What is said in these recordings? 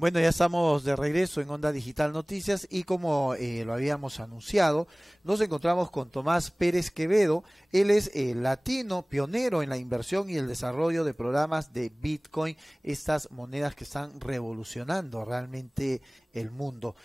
Bueno, ya estamos de regreso en Onda Digital Noticias y como eh, lo habíamos anunciado, nos encontramos con Tomás Pérez Quevedo. Él es eh, latino, pionero en la inversión y el desarrollo de programas de Bitcoin, estas monedas que están revolucionando realmente el mundo.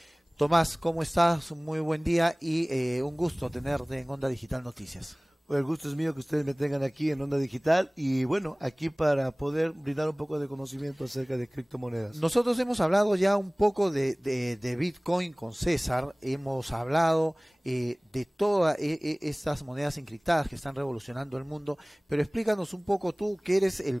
Tomás, ¿cómo estás? Muy buen día y eh, un gusto tenerte en Onda Digital Noticias. El gusto es mío que ustedes me tengan aquí en Onda Digital y bueno, aquí para poder brindar un poco de conocimiento acerca de criptomonedas. Nosotros hemos hablado ya un poco de, de, Bitcoin con César, hemos hablado eh, de todas eh, eh, estas monedas encriptadas que están revolucionando el mundo, pero explícanos un poco tú que eres el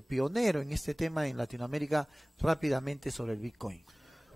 pionero en este tema en Latinoamérica rápidamente sobre el Bitcoin.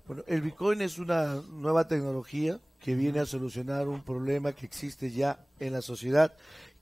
Bueno, el Bitcoin es una nueva tecnología que viene a solucionar un problema que existe ya en la sociedad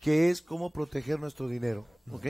que es cómo proteger nuestro dinero. ¿ok?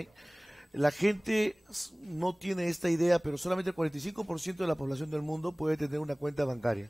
La gente no tiene esta idea, pero solamente el 45% de la población del mundo puede tener una cuenta bancaria,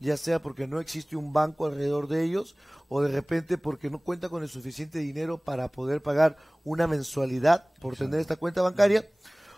ya sea porque no existe un banco alrededor de ellos o de repente porque no cuenta con el suficiente dinero para poder pagar una mensualidad por tener esta cuenta bancaria,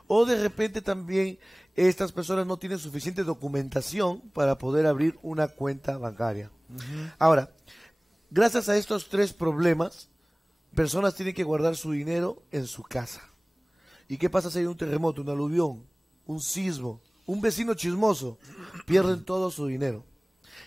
o de repente también estas personas no tienen suficiente documentación para poder abrir una cuenta bancaria. Ahora, gracias a estos tres problemas, personas tienen que guardar su dinero en su casa. ¿Y qué pasa si hay un terremoto, un aluvión, un sismo, un vecino chismoso? Pierden todo su dinero.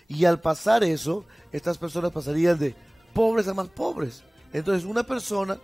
Y al pasar eso, estas personas pasarían de pobres a más pobres. Entonces una persona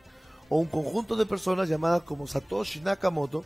o un conjunto de personas llamadas como Satoshi Nakamoto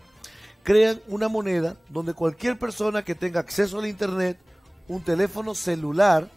crean una moneda donde cualquier persona que tenga acceso al internet, un teléfono celular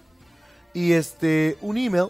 y este un email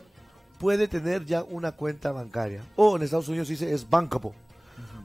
puede tener ya una cuenta bancaria. O en Estados Unidos dice es bankable.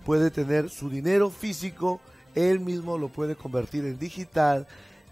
Puede tener su dinero físico, él mismo lo puede convertir en digital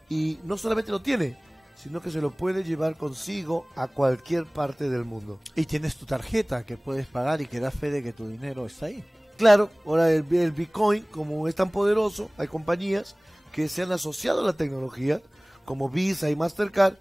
y no solamente lo tiene, sino que se lo puede llevar consigo a cualquier parte del mundo. Y tienes tu tarjeta que puedes pagar y que da fe de que tu dinero está ahí. Claro, ahora el, el Bitcoin, como es tan poderoso, hay compañías que se han asociado a la tecnología, como Visa y Mastercard,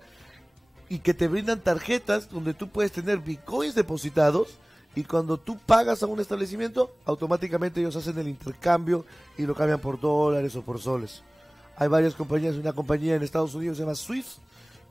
y que te brindan tarjetas donde tú puedes tener bitcoins depositados y cuando tú pagas a un establecimiento, automáticamente ellos hacen el intercambio y lo cambian por dólares o por soles. Hay varias compañías, una compañía en Estados Unidos se llama Swift,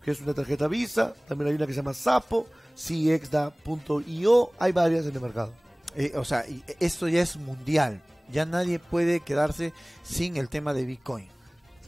que es una tarjeta Visa, también hay una que se llama Sapo, CXDA.io, hay varias en el mercado. Eh, o sea, esto ya es mundial, ya nadie puede quedarse sin el tema de Bitcoin.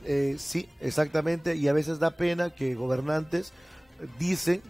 Eh, sí, exactamente, y a veces da pena que gobernantes dicen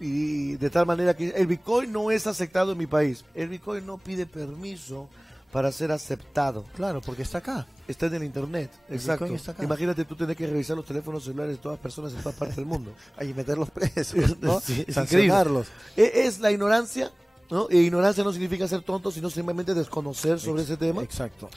y de tal manera que el Bitcoin no es aceptado en mi país. El Bitcoin no pide permiso para ser aceptado. Claro, porque está acá. Está en el internet. Exacto. Imagínate tú tener que revisar los teléfonos celulares de todas las personas en todas partes del mundo. Ahí meterlos presos, ¿no? Sancionarlos. E, es, la ignorancia, ¿no? E ignorancia no significa ser tonto, sino simplemente desconocer sobre ese tema. Exacto.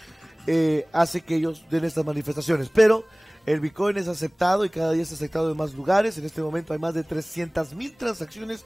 Eh, hace que ellos den estas manifestaciones. Pero el Bitcoin es aceptado y cada día es aceptado en más lugares. En este momento hay más de 300 mil transacciones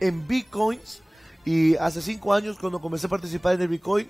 en Bitcoins. Y hace cinco años, cuando comencé a participar en el Bitcoin,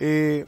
eh,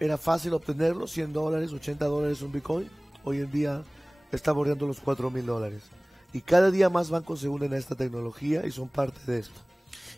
era fácil obtenerlo: 100 dólares, 80 dólares un Bitcoin. Hoy en día está bordeando los 4 mil dólares. Y cada día más bancos se unen a esta tecnología y son parte de esto.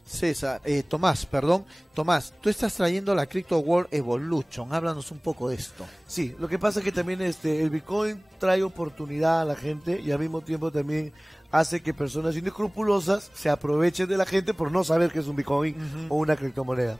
César, eh, Tomás, perdón, Tomás, tú estás trayendo la Crypto World Evolution, háblanos un poco de esto. Sí, lo que pasa es que también este, el Bitcoin trae oportunidad a la gente y al mismo tiempo también hace que personas inescrupulosas se aprovechen de la gente por no saber qué es un Bitcoin o una criptomoneda.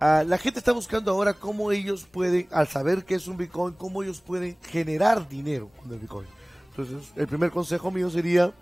Ah, la gente está buscando ahora cómo ellos pueden, al saber qué es un Bitcoin, cómo ellos pueden generar dinero con el Bitcoin. Entonces, el primer consejo mío sería,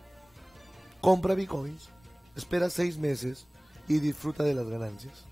compra Bitcoins, espera seis meses, y disfruta de las ganancias.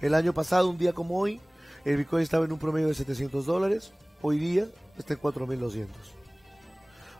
El año pasado, un día como hoy, el Bitcoin estaba en un promedio de 700 dólares, hoy día está en 4200.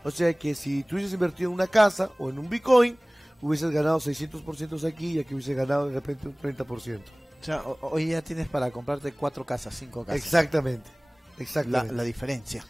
O sea que si tú hubieses invertido en una casa o en un Bitcoin, hubieses ganado 600% aquí y aquí hubieses ganado de repente un 30%. O sea, hoy ya tienes para comprarte cuatro casas, cinco casas. Exactamente. Exactamente. La, diferencia.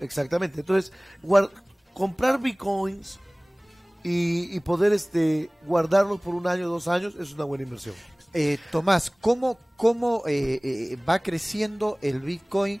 Exactamente. Entonces, comprar bitcoins y, poder este guardarlos por un año, dos años, es una buena inversión. Eh, Tomás, ¿cómo, cómo eh, eh, va creciendo el Bitcoin?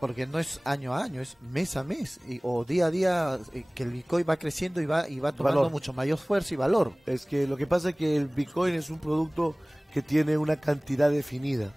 Porque no es año a año, es mes a mes o día a día que el Bitcoin va creciendo y va, y va tomando mucho mayor fuerza y valor. Es que lo que pasa es que el Bitcoin es un producto que tiene una cantidad definida.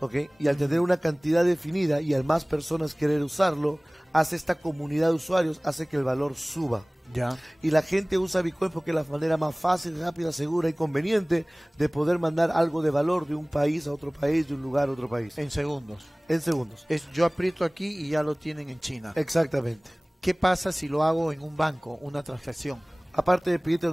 ¿ok? Y al tener una cantidad definida y al más personas querer usarlo, hace esta comunidad de usuarios, hace que el valor suba. Ya. Y la gente usa Bitcoin porque es la manera más fácil, rápida, segura y conveniente de poder mandar algo de valor de un país a otro país, de un lugar a otro país. En segundos. En segundos. Es yo aprieto aquí y ya lo tienen en China. Exactamente. ¿Qué pasa si lo hago en un banco, una transacción? Aparte de pedirte el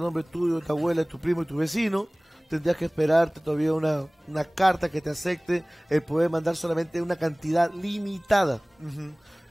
nombre tuyo, de tu abuela, de tu primo y tu vecino, tendrías que esperarte todavía una, una carta que te acepte el poder mandar solamente una cantidad limitada.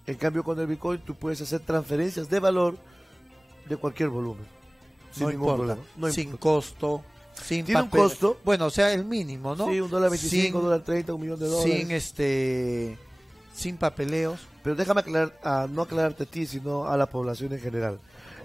En cambio, con el Bitcoin tú puedes hacer transferencias de valor de cualquier volumen. Sin no ningún importa. problema. No sin costo, sin Tiene un costo. Bueno, o sea, el mínimo, ¿no? Sí, un dólar 25, Sin- un dólar 30, un millón de dólares. Sin este sin papeleos. Pero déjame aclarar, a, no aclararte a ti, sino a la población en general.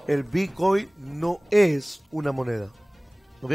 El Bitcoin no es una moneda. ¿Ok?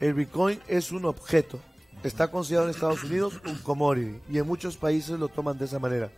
El Bitcoin es un objeto. Está considerado en Estados Unidos un commodity. Y en muchos países lo toman de esa manera.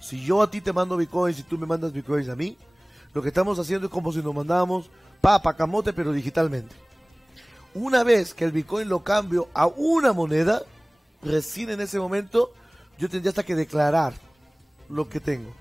Si yo a ti te mando Bitcoins y tú me mandas Bitcoins a mí, lo que estamos haciendo es como si nos mandábamos papa, camote, pero digitalmente. Una vez que el Bitcoin lo cambio a una moneda, recién en ese momento yo tendría hasta que declarar lo que tengo.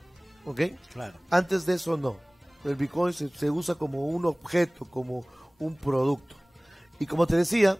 ¿Ok? Claro. Antes de eso no. El Bitcoin se, se usa como un objeto, como un producto. Y como te decía,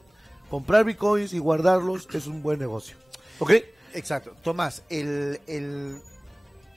comprar Bitcoins y guardarlos es un buen negocio. ¿Ok? Exacto. Tomás, el, el,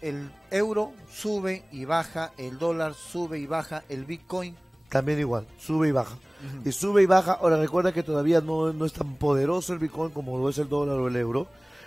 el euro sube y baja, el dólar sube y baja, el Bitcoin. También igual, sube y baja. Y sube y baja. Ahora recuerda que todavía no, no es tan poderoso el Bitcoin como lo es el dólar o el euro.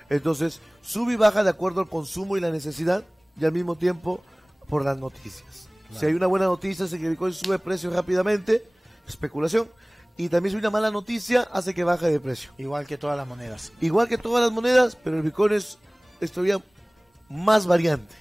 Entonces, sube y baja de acuerdo al consumo y la necesidad y al mismo tiempo por las noticias. Si hay una buena noticia, hace que el Bitcoin sube precio rápidamente, especulación. Y también si hay una mala noticia, hace que baje de precio. Igual que todas las monedas. Igual que todas las monedas, pero el Bitcoin es, es todavía más variante.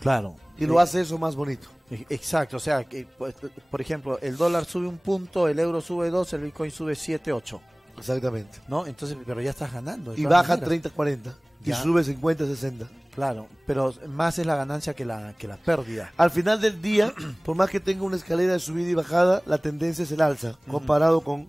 Claro. Y lo hace eso más bonito. Exacto, o sea, que pues, por ejemplo, el dólar sube un punto, el euro sube dos, el Bitcoin sube 7, 8, Exactamente. ¿no? Entonces, pero ya estás ganando. Y baja maneras. 30, 40. Y Ya. sube 50, 60. Claro, pero más es la ganancia que la, que la pérdida. Al final del día, por más que tenga una escalera de subida y bajada, la tendencia es el alza, comparado con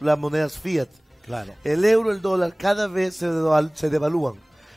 las monedas fiat. Claro. El euro, el dólar, cada vez se, deval- se devalúan.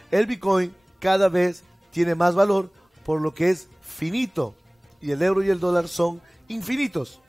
El Bitcoin cada vez tiene más valor, por lo que es finito. Y el euro y el dólar son infinitos.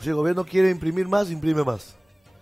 Si el gobierno quiere imprimir más, imprime más.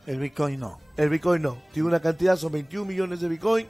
El Bitcoin no. El Bitcoin no. Tiene una cantidad, son 21 millones de Bitcoin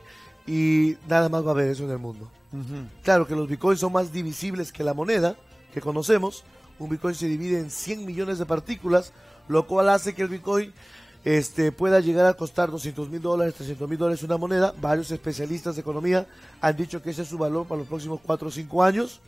y nada más va a haber eso en el mundo. Claro que los bitcoins son más divisibles que la moneda que conocemos. Un bitcoin se divide en 100 millones de partículas, lo cual hace que el bitcoin este, pueda llegar a costar 200 mil dólares, 300 mil dólares una moneda. Varios especialistas de economía han dicho que ese es su valor para los próximos 4 o 5 años.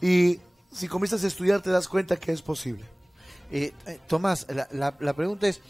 Y si comienzas a estudiar te das cuenta que es posible. Eh, eh, Tomás, la, pregunta es,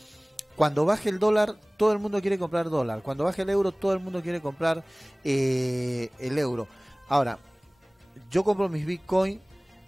cuando baje el dólar, todo el mundo quiere comprar dólar. Cuando baje el euro, todo el mundo quiere comprar eh, el euro. Ahora, yo compro mis Bitcoin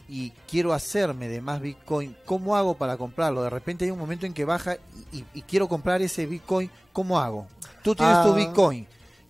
y quiero hacerme de más Bitcoin. ¿Cómo hago para comprarlo? De repente hay un momento en que baja y, y- y quiero comprar ese Bitcoin. ¿Cómo hago? Tú tienes tu Ah. Bitcoin.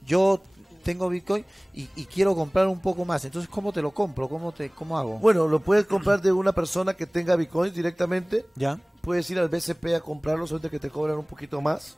Yo tengo Bitcoin y, y quiero comprar un poco más. Entonces, ¿cómo te lo compro? ¿Cómo, te, cómo hago? Bueno, lo puedes comprar de una persona que tenga bitcoins directamente ¿Ya? puedes ir al BCP a comprarlos ahorita que te cobran un poquito más.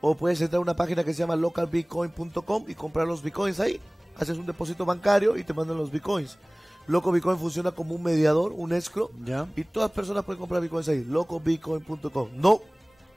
O puedes entrar a una página que se llama localbitcoin.com y comprar los bitcoins ahí. Haces un depósito bancario y te mandan los bitcoins. Loco Bitcoin funciona como un mediador, un escro. ¿Ya? Y todas personas pueden comprar bitcoins ahí. Locobitcoin.com. No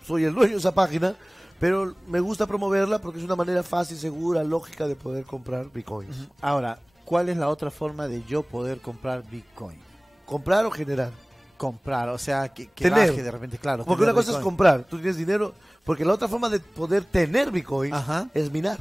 soy el dueño de esa página, pero me gusta promoverla porque es una manera fácil, segura, lógica de poder comprar bitcoins. Ahora, ¿cuál es la otra forma de yo poder comprar Bitcoin? Comprar o generar. Comprar, o sea, que, que Tener. baje de repente, claro. Porque una cosa es Bitcoin. comprar, tú tienes dinero, porque la otra forma de poder tener bitcoins Ajá. es minar.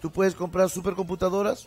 Tú puedes comprar supercomputadoras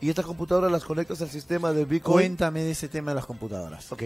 y estas computadoras las conectas al sistema del bitcoin. Cuéntame de ese tema de las computadoras. Ok.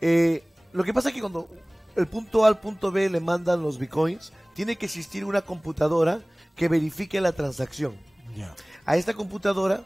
Eh, lo que pasa es que cuando el punto A al punto B le mandan los bitcoins, tiene que existir una computadora que verifique la transacción. A esta computadora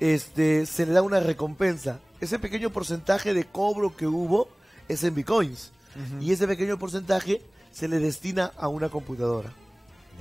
este, se le da una recompensa. Ese pequeño porcentaje de cobro que hubo es en bitcoins. Y ese pequeño porcentaje se le destina a una computadora.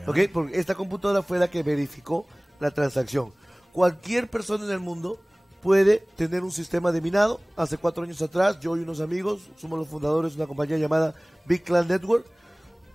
¿Ok? Porque esta computadora fue la que verificó la transacción. Cualquier persona en el mundo puede tener un sistema de minado. Hace cuatro años atrás, yo y unos amigos somos los fundadores de una compañía llamada Big Clan Network.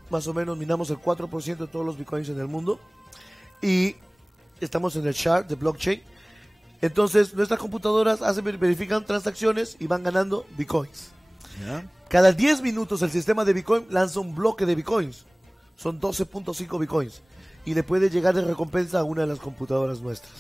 Más o menos minamos el 4% de todos los bitcoins en el mundo. Y estamos en el shard de blockchain. Entonces, nuestras computadoras hacen, verifican transacciones y van ganando bitcoins. Cada 10 minutos el sistema de Bitcoin lanza un bloque de Bitcoins. Son 12.5 Bitcoins. Y le puede llegar de recompensa a una de las computadoras nuestras.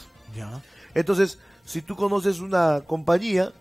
Entonces, si tú conoces una compañía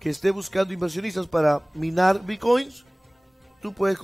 que esté buscando inversionistas para minar Bitcoins, tú puedes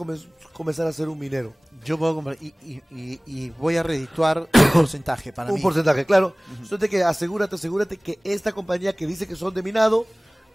comenzar a ser un minero. Yo puedo comprar y, voy a redituar un porcentaje para un porcentaje, claro. Entonces, que asegúrate, asegúrate que esta compañía que dice que son de minado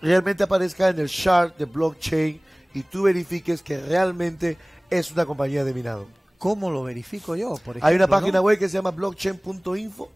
realmente aparezca en el shard de blockchain y tú verifiques que realmente es una compañía de minado. ¿Cómo lo verifico yo? Por Hay una página web que se llama blockchain.info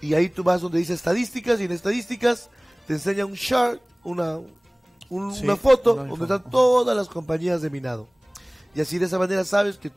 y ahí tú vas donde dice estadísticas y en estadísticas te enseña un shard, una, una foto donde están todas las compañías de minado. Y así de esa manera sabes que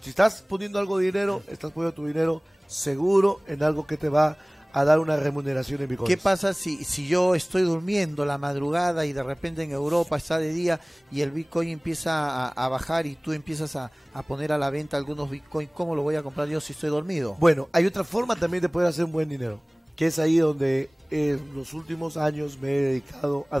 si estás poniendo algo de dinero, estás poniendo tu dinero seguro en algo que te va a dar una remuneración en Bitcoin. ¿Qué pasa si, si yo estoy durmiendo la madrugada y de repente en Europa está de día y el Bitcoin empieza a, bajar y tú empiezas a, poner a la venta algunos Bitcoin? ¿Cómo lo voy a comprar yo si estoy dormido? Bueno, hay otra forma también de poder hacer un buen dinero, que es ahí donde en los últimos años me he dedicado a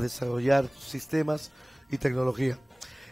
desarrollar sistemas y tecnología.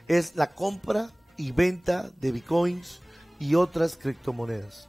Es la compra y venta de Bitcoins y otras criptomonedas.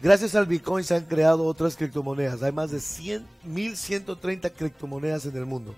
Gracias al Bitcoin se han creado otras criptomonedas. Hay más de 100, 1130 criptomonedas en el mundo.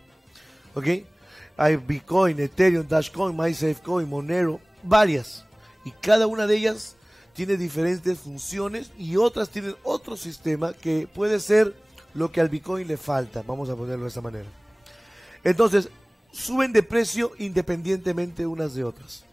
¿Ok? Hay Bitcoin, Ethereum, Dashcoin, MySafeCoin, Monero, varias. Y cada una de ellas tiene diferentes funciones y otras tienen otro sistema que puede ser lo que al Bitcoin le falta. Vamos a ponerlo de esta manera. Entonces, suben de precio independientemente unas de otras.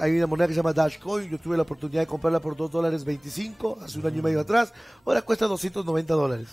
Hay una moneda que se llama Dashcoin. Yo tuve la oportunidad de comprarla por 2 dólares 25 hace un año y medio atrás. Ahora cuesta 290 dólares.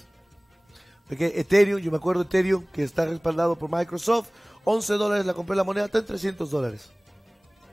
Ethereum, yo me acuerdo de Ethereum, que está respaldado por Microsoft. 11 dólares la compré la moneda, está en 300 dólares.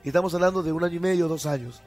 Y estamos hablando de un año y medio, dos años.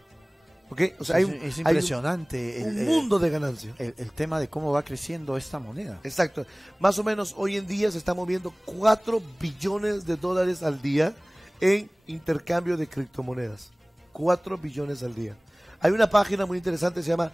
O sea, es impresionante. un, mundo de ganancia. El, el, tema de cómo va creciendo esta moneda. Exacto. Más o menos hoy en día se está moviendo 4 billones de dólares al día en intercambio de criptomonedas. 4 billones al día. Hay una página muy interesante, se llama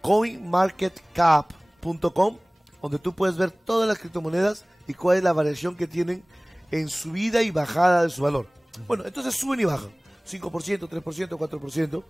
coinmarketcap.com, donde tú puedes ver todas las criptomonedas y cuál es la variación que tienen en subida y bajada de su valor. Bueno, entonces suben y bajan. 5%, 3%, 4%.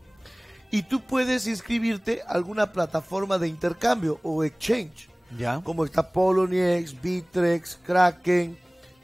Y tú puedes inscribirte a alguna plataforma de intercambio o exchange. ¿Ya? Como está Poloniex, Bitrex, Kraken,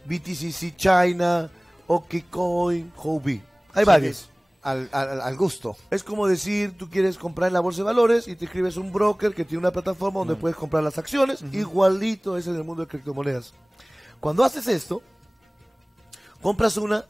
BTCC China, Okicoin, Huobi. Hay varios. Al, al, gusto. Es como decir, tú quieres comprar en la bolsa de valores y te escribes un broker que tiene una plataforma donde puedes comprar las acciones. Igualito es en el mundo de criptomonedas. Cuando haces esto, compras una,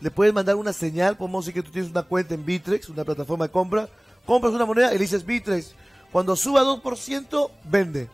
le puedes mandar una señal, como si que tú tienes una cuenta en Bitrex, una plataforma de compra, compras una moneda y le dices Bitrex, cuando suba 2%, vende.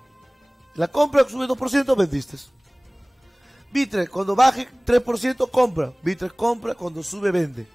La compra sube 2%, vendiste. Bitrex, cuando baje 3%, compra. Bitrex compra, cuando sube, vende.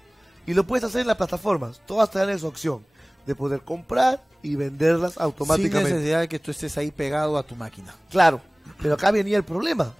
Y lo puedes hacer en las plataformas. Todas te dan esa opción de poder comprar y venderlas automáticamente. Sin necesidad de que tú estés ahí pegado a tu máquina. Claro, pero acá venía el problema.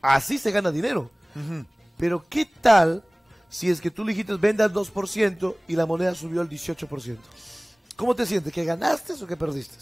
Así se gana dinero. Pero ¿qué tal si es que tú le dijiste vende al 2% y la moneda subió al 18%? ¿Cómo te sientes? ¿Que ganaste o que perdiste?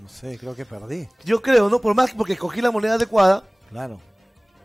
no sé, creo que perdí. Yo creo, ¿no? Por más que porque escogí la moneda adecuada. Claro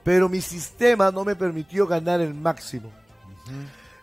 pero mi sistema no me permitió ganar el máximo.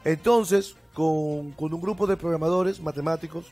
Entonces, con, un grupo de programadores matemáticos,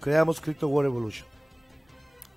creamos Crypto War Evolution.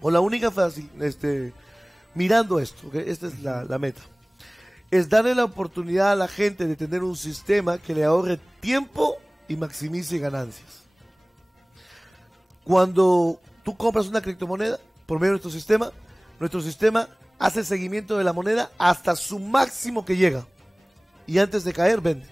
O la única fácil, este, mirando esto, esta es la, la meta, es darle la oportunidad a la gente de tener un sistema que le ahorre tiempo y maximice ganancias. Cuando tú compras una criptomoneda por medio de nuestro sistema, nuestro sistema hace el seguimiento de la moneda hasta su máximo que llega. Y antes de caer, vende.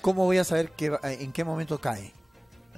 ¿Cómo voy a saber que, en qué momento cae?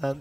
Ah,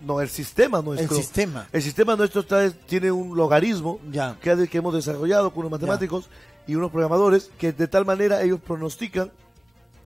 no, el sistema nuestro. El sistema. El sistema nuestro tiene un logaritmo ya. que, que hemos desarrollado con unos matemáticos y unos programadores que de tal manera ellos pronostican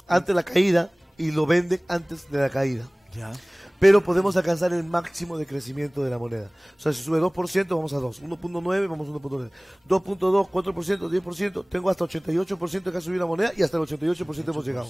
antes la caída y lo venden antes de la caída. Ya pero podemos alcanzar el máximo de crecimiento de la moneda. O sea, si sube 2%, vamos a 2. 1.9, vamos a 1.9. 2.2, 4%, 10%. Tengo hasta 88% que ha subido la moneda y hasta el 88% hemos llegado.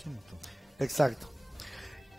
Exacto.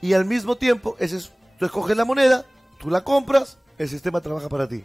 Y al mismo tiempo, ese es, tú escoges la moneda, tú la compras, el sistema trabaja para ti.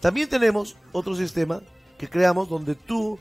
También tenemos otro sistema que creamos donde tú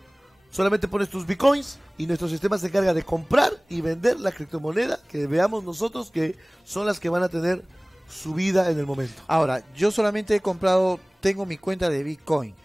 solamente pones tus bitcoins y nuestro sistema se encarga de comprar y vender la criptomoneda que veamos nosotros que son las que van a tener su vida en el momento. Ahora, yo solamente he comprado, tengo mi cuenta de Bitcoin,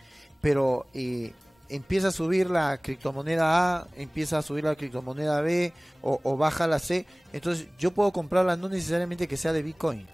pero eh, empieza a subir la criptomoneda A, empieza a subir la criptomoneda B o, o baja la C, entonces yo puedo comprarla no necesariamente que sea de Bitcoin.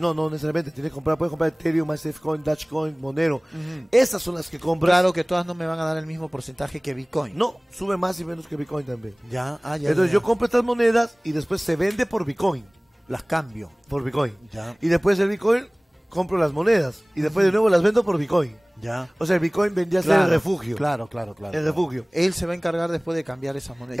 No, no necesariamente. Tienes que comprar, puedes comprar Ethereum, MySafeCoin, Dogecoin, Monero. Esas son las que compras. Claro que todas no me van a dar el mismo porcentaje que Bitcoin. No, sube más y menos que Bitcoin también. Ya, ah, ya. Entonces ya, yo compro estas monedas y después se vende por Bitcoin. las cambio. Por Bitcoin. Ya, Y después el Bitcoin compro las monedas. Y después de nuevo las vendo por Bitcoin. ya. O sea, el Bitcoin vendría a ser el refugio. Claro, claro, claro. El claro. refugio. Él se va a encargar después de cambiar esas monedas.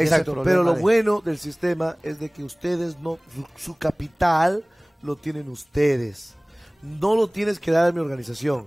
Exacto, pero lo de- bueno del sistema es de que ustedes no, su, su capital lo tienen ustedes. No lo tienes que dar a mi organización.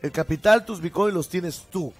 El capital, tus bitcoins los tienes tú.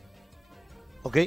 ¿Ok?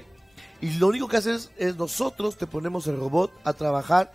Y lo único que haces es nosotros te ponemos el robot a trabajar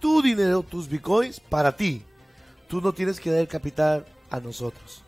tu dinero, tus bitcoins para ti. Tú no tienes que dar el capital a nosotros.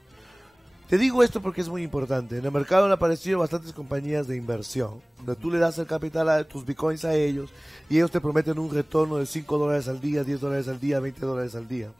Te digo esto porque es muy importante. En el mercado han aparecido bastantes compañías de inversión, donde tú le das el capital a tus bitcoins a ellos y ellos te prometen un retorno de 5 dólares al día, 10 dólares al día, 20 dólares al día.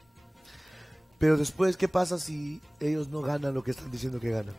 Pero después, ¿qué pasa si ellos no ganan lo que están diciendo que ganan?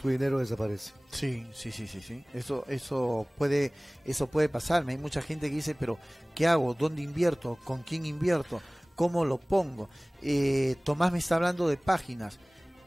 Tu dinero desaparece. Sí, sí, sí, sí, sí. Eso, eso puede, eso puede pasarme. Hay mucha gente que dice, pero ¿qué hago? ¿Dónde invierto? ¿Con quién invierto? ¿Cómo lo pongo? Eh, Tomás me está hablando de páginas,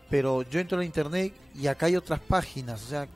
pero yo entro a internet y acá hay otras páginas. O sea,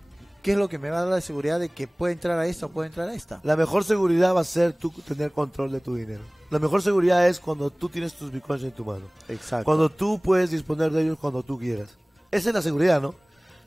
¿qué es lo que me va a dar la seguridad de que puede entrar a esta o puede entrar a esta? La mejor seguridad va a ser tú tener control de tu dinero. La mejor seguridad es cuando tú tienes tus bitcoins en tu mano. Exacto. Cuando tú puedes disponer de ellos cuando tú quieras. Esa es la seguridad, ¿no?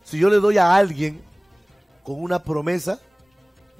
Si yo le doy a alguien con una promesa,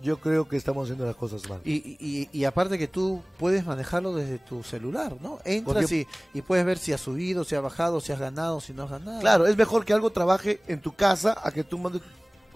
yo creo que estamos haciendo las cosas mal. Y, y, y aparte que tú puedes manejarlo desde tu celular, ¿no? Entras y, y puedes ver si ha subido, si ha bajado, si has ganado, si no has ganado. Claro, es mejor que algo trabaje en tu casa a que tú mandes,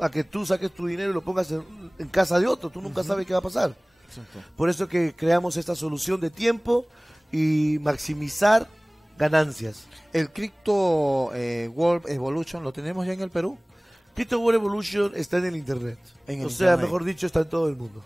a que tú saques tu dinero y lo pongas en, en casa de otro. Tú nunca sabes qué va a pasar. Exacto. Por eso que creamos esta solución de tiempo y maximizar ganancias. El Crypto eh, World Evolution lo tenemos ya en el Perú. Crypto World Evolution está en el internet. En el o sea, internet. mejor dicho, está en todo el mundo.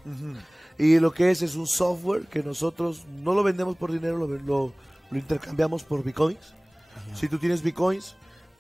Y lo que es es un software que nosotros no lo vendemos por dinero, lo, lo, lo intercambiamos por bitcoins. Si tú tienes bitcoins,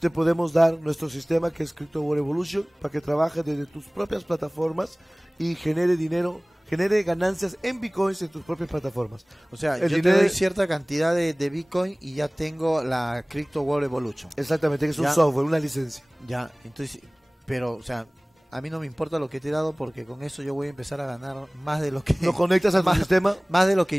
te podemos dar nuestro sistema que es Crypto World Evolution para que trabajes desde tus propias plataformas y genere dinero, genere ganancias en bitcoins en tus propias plataformas. O sea, El yo dinero- te doy cierta cantidad de, de Bitcoin y ya tengo la Crypto World Evolution. Exactamente, que es un software, una licencia. Ya, entonces, pero, o sea, a mí no me importa lo que te he dado porque con eso yo voy a empezar a ganar más de lo que Lo conectas a tu Más- sistema, más de lo que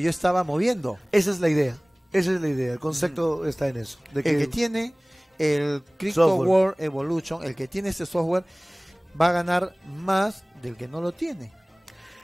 yo estaba moviendo. esa es la idea. Esa es la idea, el concepto está en eso. De El que tiene el Crypto Software. World Evolution, el que tiene este software, va a ganar más del que no lo tiene.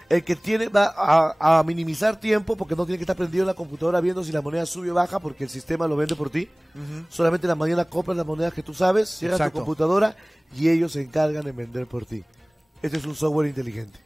El que tiene va a, a minimizar tiempo porque no tiene que estar prendido en la computadora viendo si la moneda sube o baja porque el sistema lo vende por ti. Solamente en la mañana compras las monedas que tú sabes, cierras Exacto. tu computadora y ellos se encargan de vender por ti. Este es un software inteligente.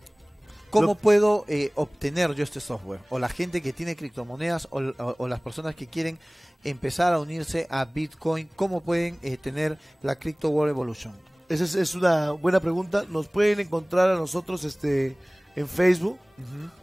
¿Cómo puedo eh, obtener yo este software? O la gente que tiene criptomonedas o, o- o las personas que quieren empezar a unirse a Bitcoin, ¿cómo pueden eh, tener la Crypto World Evolution? Esa es, es una buena pregunta. Nos pueden encontrar a nosotros este en Facebook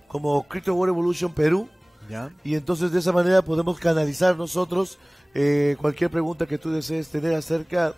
como Crypto World Evolution Perú. ¿Ya? Y entonces de esa manera podemos canalizar nosotros eh, cualquier pregunta que tú desees tener acerca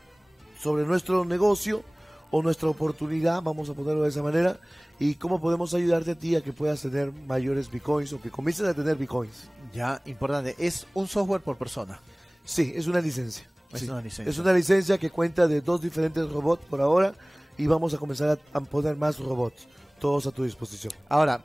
sobre nuestro negocio o nuestra oportunidad, vamos a ponerlo de esa manera, y cómo podemos ayudarte a ti a que puedas tener mayores bitcoins o que comiences a tener bitcoins. Ya, importante. Es un software por persona. Sí, es una licencia. Es Sí. una licencia. Es una licencia que cuenta de dos diferentes robots por ahora y vamos a comenzar a, a poner más robots, todos a tu disposición. Ahora,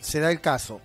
se da el caso.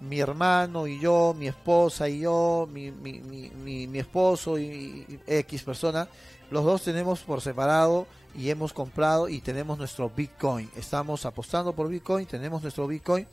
Mi hermano y yo, mi esposa y yo, mi, mi, mi, mi- mi esposo y, y X persona, los dos tenemos por separado y hemos comprado y tenemos nuestro Bitcoin. Estamos apostando por Bitcoin, tenemos nuestro Bitcoin,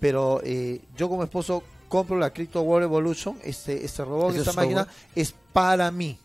pero eh, yo como esposo compro la Crypto World Evolution, este, este robot, esta máquina es para mí.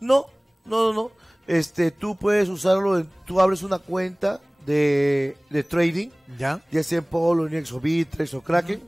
No, no, no, no. Este, tú puedes usarlo, tú abres una cuenta de, de trading, ¿Ya? ya sea en Polo, Nix o Bitrex o Kraken,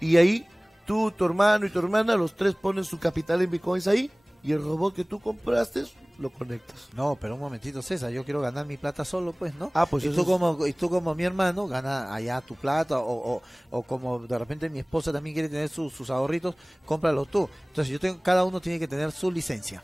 y ahí tú, tu hermano y tu hermana, los tres ponen su capital en bitcoins ahí, y el robot que tú compraste lo conectas. No, pero un momentito, César, yo quiero ganar mi plata solo, pues, ¿no? Ah, pues y tú es- como y tú como mi hermano gana allá tu plata o, o, o como de repente mi esposa también quiere tener sus- sus ahorritos, cómpralo tú. Entonces yo tengo cada uno tiene que tener su licencia.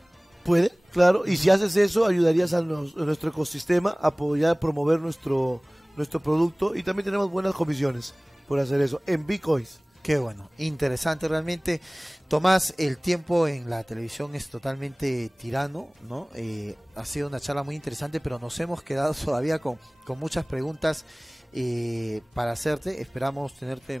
Puede, claro. Y si haces eso, ayudarías a, nos- a nuestro ecosistema a apoyar, promover nuestro, nuestro producto y también tenemos buenas comisiones por hacer eso en Bitcoins. Qué bueno, interesante realmente. Tomás, el tiempo en la televisión es totalmente tirano, ¿no? Eh, ha sido una charla muy interesante, pero nos hemos quedado todavía con, con muchas preguntas eh, para hacerte. Esperamos tenerte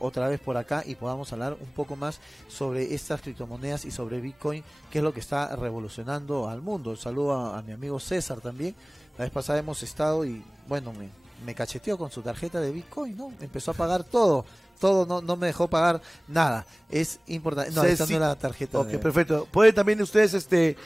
otra vez por acá y podamos hablar un poco más sobre estas criptomonedas y sobre Bitcoin, que es lo que está revolucionando al mundo. Un saludo a, a mi amigo César también. La vez pasada hemos estado y bueno, me, me cacheteó con su tarjeta de Bitcoin, ¿no? Empezó a pagar todo. Todo no, no me dejó pagar nada. Es importante. No, no Ceci- es la tarjeta. Ok, de- perfecto. Pueden también ustedes este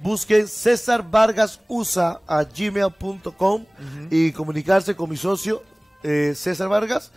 busquen César Vargas USA a gmail.com y comunicarse con mi socio eh, César Vargas.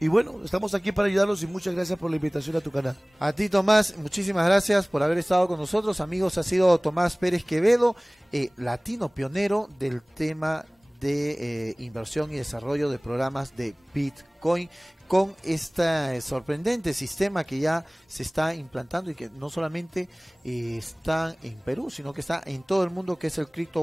Y bueno, estamos aquí para ayudarlos y muchas gracias por la invitación a tu canal. A ti, Tomás, muchísimas gracias por haber estado con nosotros. Amigos, ha sido Tomás Pérez Quevedo, eh, latino pionero del tema de eh, inversión y desarrollo de programas de Bitcoin con este sorprendente sistema que ya se está implantando y que no solamente eh, está en Perú, sino que está en todo el mundo, que es el Crypto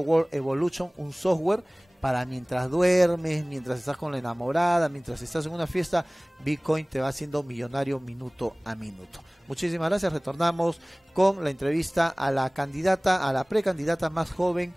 World Evolution, un software para mientras duermes, mientras estás con la enamorada, mientras estás en una fiesta, Bitcoin te va haciendo millonario minuto a minuto. Muchísimas gracias. Retornamos con la entrevista a la candidata, a la precandidata más joven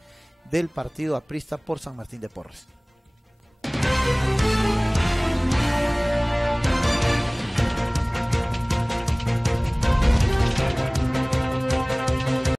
del partido aprista por San Martín de Porres.